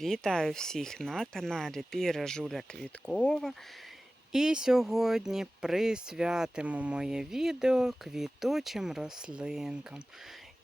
Вітаю всіх на каналі Піра Жуля Квіткова. І сьогодні присвятимо моє відео квітучим рослинкам.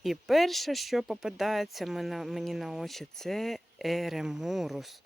І перше, що попадається мені на очі, це еремурус.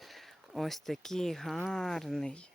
Ось такий гарний.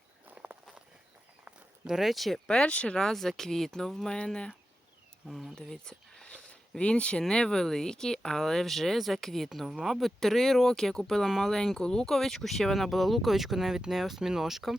До речі, перший раз заквітнув в мене. О, дивіться. Він ще невеликий, але вже заквітнув. Мабуть, три роки я купила маленьку луковичку, ще вона була луковичкою, навіть не осьміножка.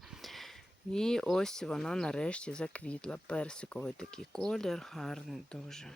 І ось вона нарешті заквітла. Персиковий такий колір, гарний дуже.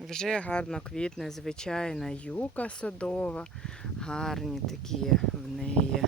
Вже гарно квітне звичайна юка садова, гарні такі в неї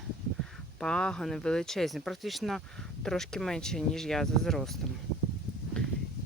пагони величезні, практично трошки менше, ніж я за зростом.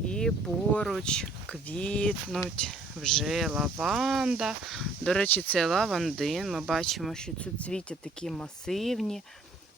І поруч квітнуть вже лаванда. До речі, це лавандин. Ми бачимо, що ці цвіття такі масивні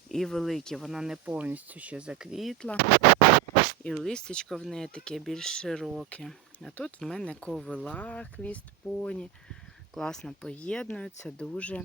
і великі. Вона не повністю ще заквітла. І листячко в неї таке більш широке. А тут в мене ковила хвіст поні. Класно поєднується дуже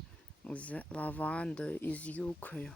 з лавандою і з юкою.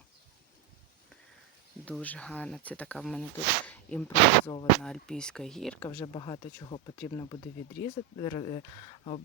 Дуже гарно. Це така в мене тут імпровізована альпійська гірка. Вже багато чого потрібно буде відрізати,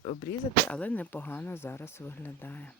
обрізати, але непогано зараз виглядає.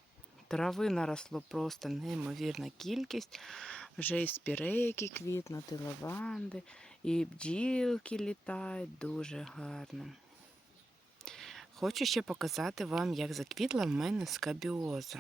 Трави наросло просто неймовірна кількість. Вже і спірейки квітнуть, і лаванди, і бджілки літають дуже гарно. Хочу ще показати вам, як заквітла в мене скабіоза.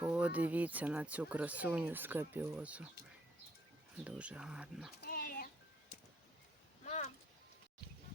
Подив... Подивіться на цю красуню скабіозу. Дуже гарно.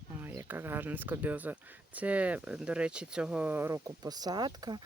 Ой, яка гарна скабіоза. Це, до речі, цього року посадка.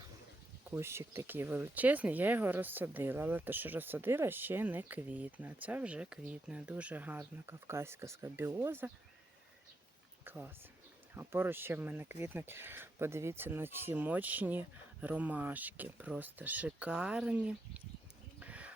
Кущик такий величезний. Я його розсадила, але те, що розсадила, ще не квітне. Це вже квітне. Дуже гарна кавказька скабіоза. Клас. А поруч ще в мене квітнуть. Подивіться на ці мочні ромашки. Просто шикарні.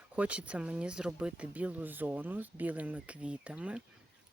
Хочеться мені зробити білу зону з білими квітами.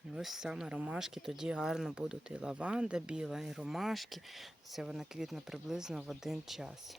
І ось саме ромашки тоді гарно будуть і лаванда біла, і ромашки. Все вона квітне приблизно в один час.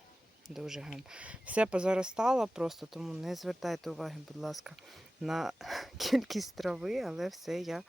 Дуже гарно. Все позаростало просто, тому не звертайте уваги, будь ласка, на кількість трави, але все я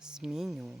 зміню.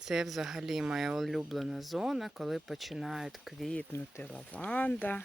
Це взагалі моя улюблена зона, коли починають квітнути лаванда.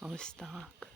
Ось так.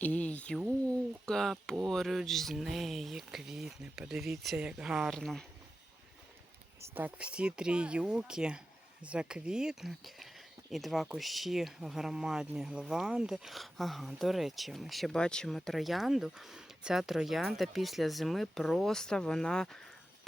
І юка поруч з неї квітне. Подивіться, як гарно. Ось так всі три юки заквітнуть. І два кущі громадні лаванди. Ага, до речі, ми ще бачимо троянду. Ця троянда після зими просто вона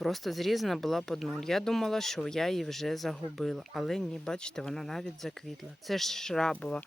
просто зрізана була під нуль. Я думала, що я її вже загубила, але ні, бачите, вона навіть заквітла. Це ж шрабова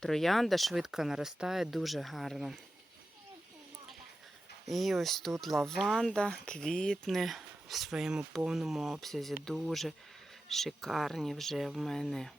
троянда, швидко наростає, дуже гарно. І ось тут лаванда квітне в своєму повному обсязі. Дуже шикарні вже в мене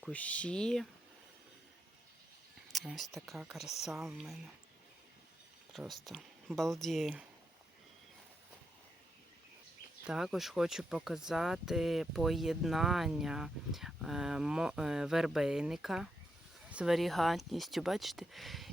кущі. Ось така краса в мене. Просто балдію. Також хочу показати поєднання е, е, вербейника з варігантністю, бачите?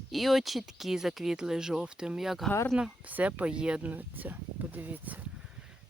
І очітки заквітли жовтим. Як гарно все поєднується. Подивіться,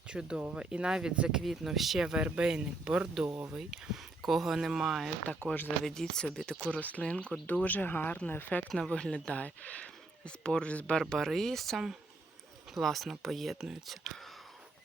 чудово. І навіть заквітнув ще вербейник бордовий. Кого немає, також заведіть собі таку рослинку. Дуже гарно, ефектно виглядає. Поруч з барбарисом. Класно поєднуються.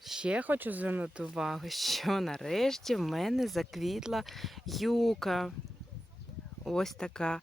Ще хочу звернути увагу, що нарешті в мене заквітла юка. Ось така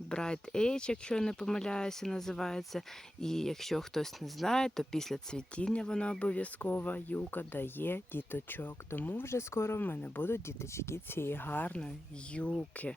Bright Age, якщо я не помиляюся, називається. І якщо хтось не знає, то після цвітіння вона обов'язково юка дає діточок. Тому вже скоро в мене будуть діточки цієї гарної юки.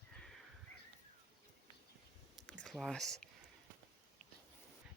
Клас.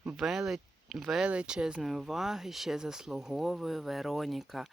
Вели... Величезної уваги ще заслуговує Вероніка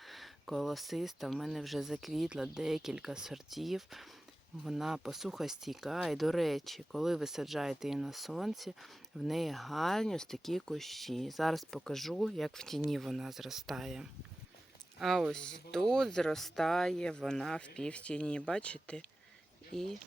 Колосиста. В мене вже заквітло декілька сортів. Вона посухостійка. І, до речі, коли ви саджаєте її на сонці, в неї гарні ось такі кущі. Зараз покажу, як в тіні вона зростає. А ось тут зростає вона в півтіні, бачите? І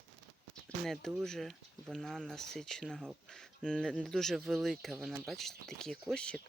не дуже вона насиченого, не, дуже велика вона, бачите, такий кущик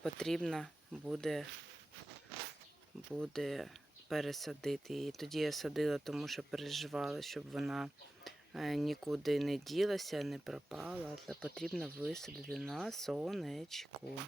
потрібно буде, буде пересадити її. Тоді я садила, тому що переживала, щоб вона е, нікуди не ділася, не пропала, але потрібно висадити на сонечку.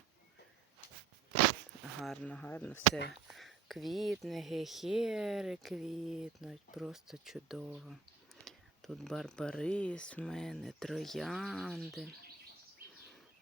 Гарно, гарно все квітне, гехери квітнуть, просто чудово. Тут барбарис в мене, троянди.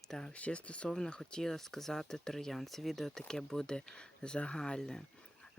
Так, ще стосовно хотіла сказати троянд. Це відео таке буде загальне.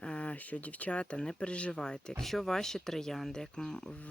Е, Що дівчата, не переживайте. Якщо ваші троянди, як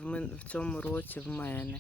в цьому році в мене,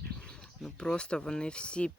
ну просто вони всі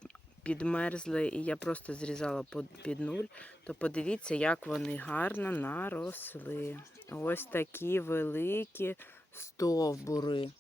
підмерзли, і я просто зрізала під нуль, то подивіться, як вони гарно наросли. Ось такі великі стовбури.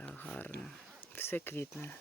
Так, гарно. Все квітне.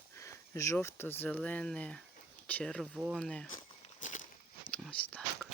Жовто-зелене, червоне. Ось так.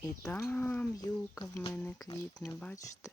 І там юка в мене квітне, бачите?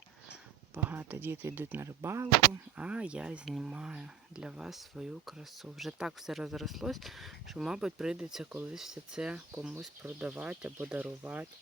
Багато діти йдуть на рибалку, а я знімаю для вас свою красу. Вже так все розрослось, що, мабуть, прийдеться колись все це комусь продавати або дарувати.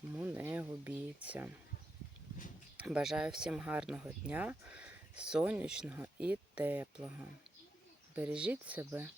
Тому не губіться. Бажаю всім гарного дня, сонячного і теплого. Бережіть себе.